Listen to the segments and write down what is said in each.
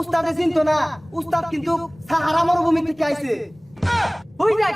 উস্তাদে চিনতো না। উস্তাদ কিন্তু সাহারা মরুভূমি থেকে আইছে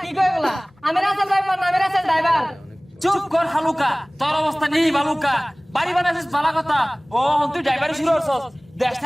কি কই বলা? আমি রাসেল ড্রাইভার না আমি রাসেল ড্রাইভার চুপ কর হালুকা তোর অবস্থা নেই বালুকা। বাড়ি বানাইছিস কথা ও তুই ড্রাইভারি শুরু করছস দেশ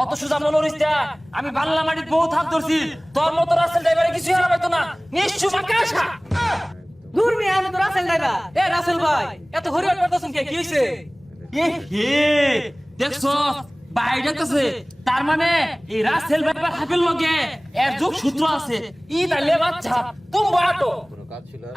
অত সুজা মনে হরিস আমি বাংলা মাটির বহুত হাত ধরছি তোর মতো রাস্তার ড্রাইভারে কিছু হারা পাইতো না। নিশ্চয় বাঁকা আসা দূর মিয়া আমি তো রাসেল ড্রাইভার এ রাসেল ভাই এত হরিয়ার করতেছেন কে কি হইছে এ হে দেখছ? বাইরে তার মানে এই রাসেল ব্যাপার হাফের লগে এর যোগ সূত্র আছে। ই তাইলে বাচ্চা, তুমি বাটো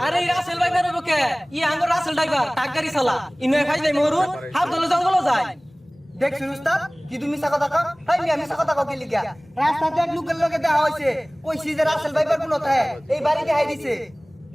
আরে এই রাসেল ভাই বেরোবো কে ই আঙ্গুর রাসেল ড্রাইভার টাক গাড়ি চালা ইনো খাই যাই মরুন, হাফ দলে জঙ্গল যায়। দেখছি উস্তাদ, কি তুমি মিছা কথা কও? হাই মিয়া মিছা কথা কও কি লিগা? রাস্তাতে এক লোকের লগে দেখা হইছে। কইছি যে রাসেল ভাইবার কোন থাকে এই বাড়ি দেখাই দিছে।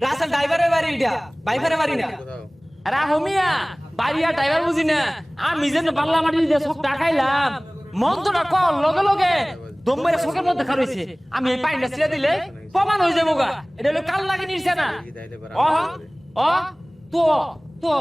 রাসেল ড্রাইভারের বাড়ি এটা, বাইফারের বাড়ি না? আরে হোমিয়া বাড়িয়া ড্রাইভার বুঝি না? আমি যেন বাংলা মাটি দিয়ে সব টাকাইলাম মন্ত্রটা কল লগে লগে। দম্বের চোখের মধ্যে দেখা আমি এই পাইনটা ছিঁড়ে দিলে প্রমাণ হয়ে যাব গা। এটা হলো কাল লাগে নিছে না অ অ তো তো।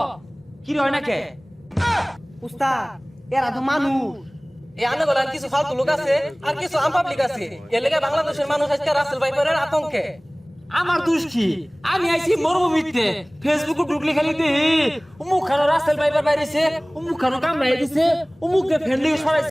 কি রয় না কে? উস্তাদ এরা তো মানুষ। এই আনে বলেন কিছু ফালতু লোক আছে আর কিছু আম পাবলিক আছে বাংলাদেশের মানুষ আজকে রাসেল বাইফারের আতঙ্কে। আমার দোষ কি? আমি আইছি মরুভূমিতে ফেসবুকে ঢুকলে খালি দেই। উমুক খানো রাস্তাল বাইবার বাইরেছে, উমুক খানো কামড়াই দিছে উমুক ফেন্ডিং সরাইছে।